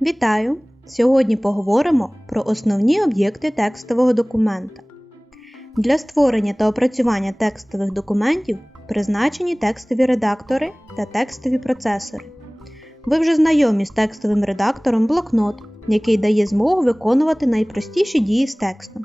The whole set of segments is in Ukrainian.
Вітаю! Сьогодні поговоримо про основні об'єкти текстового документа. Для створення та опрацювання текстових документів призначені текстові редактори та текстові процесори. Ви вже знайомі з текстовим редактором блокнот, який дає змогу виконувати найпростіші дії з текстом,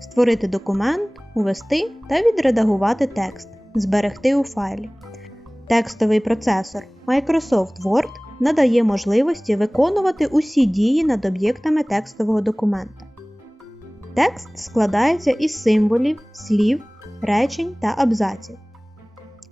створити документ, увести та відредагувати текст, зберегти у файлі. Текстовий процесор Microsoft Word надає можливості виконувати усі дії над об'єктами текстового документа. Текст складається із символів, слів, речень та абзаців.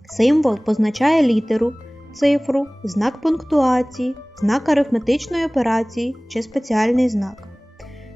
Символ позначає літеру, цифру, знак пунктуації, знак арифметичної операції чи спеціальний знак.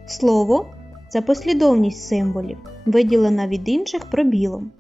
Слово це послідовність символів, виділена від інших пробілом.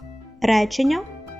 Речення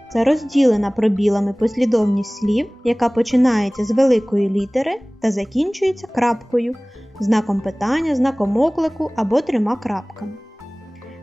це розділена пробілами послідовність слів, яка починається з великої літери та закінчується крапкою, знаком питання, знаком оклику або трьома крапками.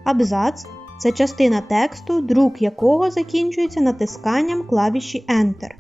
Абзац це частина тексту, друк якого закінчується натисканням клавіші Enter.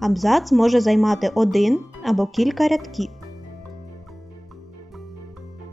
Абзац може займати один або кілька рядків.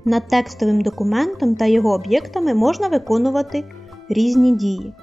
Над текстовим документом та його об'єктами можна виконувати різні дії.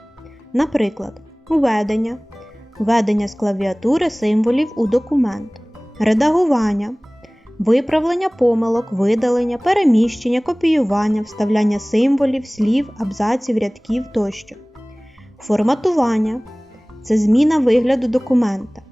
Наприклад, Введення. Введення з клавіатури символів у документ. Редагування. Виправлення помилок, видалення, переміщення, копіювання, вставляння символів, слів, абзаців, рядків тощо. Форматування це зміна вигляду документа,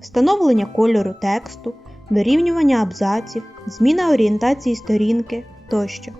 встановлення кольору тексту, вирівнювання абзаців, зміна орієнтації сторінки тощо.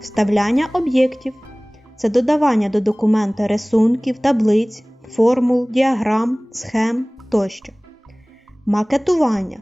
Вставляння об'єктів це додавання до документа рисунків, таблиць, формул, діаграм, схем тощо. Макетування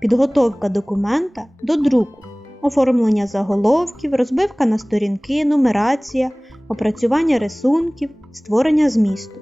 підготовка документа до друку, оформлення заголовків, розбивка на сторінки, нумерація, опрацювання рисунків, створення змісту.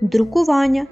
Друкування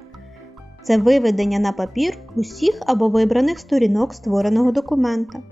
це виведення на папір усіх або вибраних сторінок створеного документа.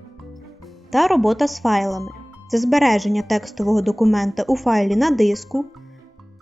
Та робота з файлами це збереження текстового документа у файлі на диску.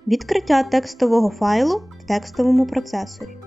Відкриття текстового файлу в текстовому процесорі.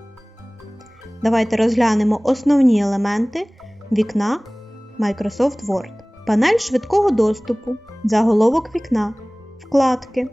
Давайте розглянемо основні елементи вікна Microsoft Word. Панель швидкого доступу, заголовок вікна, вкладки,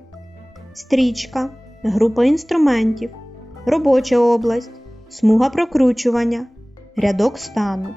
стрічка, група інструментів, робоча область, смуга прокручування, рядок стану.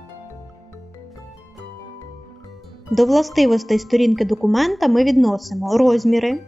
До властивостей сторінки документа ми відносимо розміри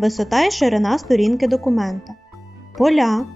висота і ширина сторінки документа, поля,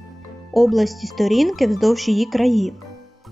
області сторінки вздовж її країв,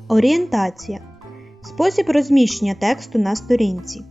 орієнтація, спосіб розміщення тексту на сторінці,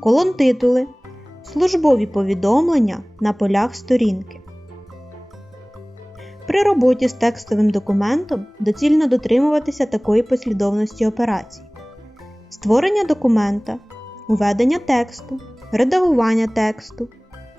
колон титули, службові повідомлення на полях сторінки. При роботі з текстовим документом доцільно дотримуватися такої послідовності операцій: створення документа, введення тексту, редагування тексту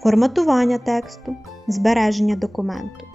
форматування тексту, збереження документу.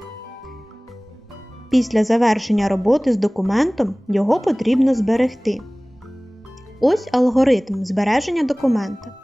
Після завершення роботи з документом його потрібно зберегти. Ось алгоритм збереження документа.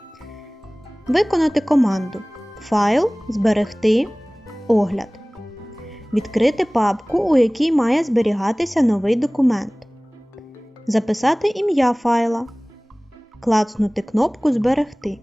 Виконати команду Файл Зберегти Огляд. Відкрити папку, у якій має зберігатися новий документ. Записати ім'я файла. Клацнути кнопку Зберегти.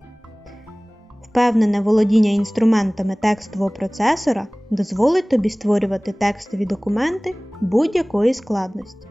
Впевнене володіння інструментами текстового процесора дозволить тобі створювати текстові документи будь-якої складності.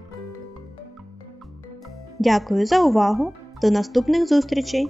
Дякую за увагу! До наступних зустрічей!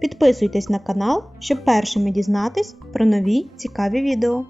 Підписуйтесь на канал, щоб першими дізнатись про нові цікаві відео.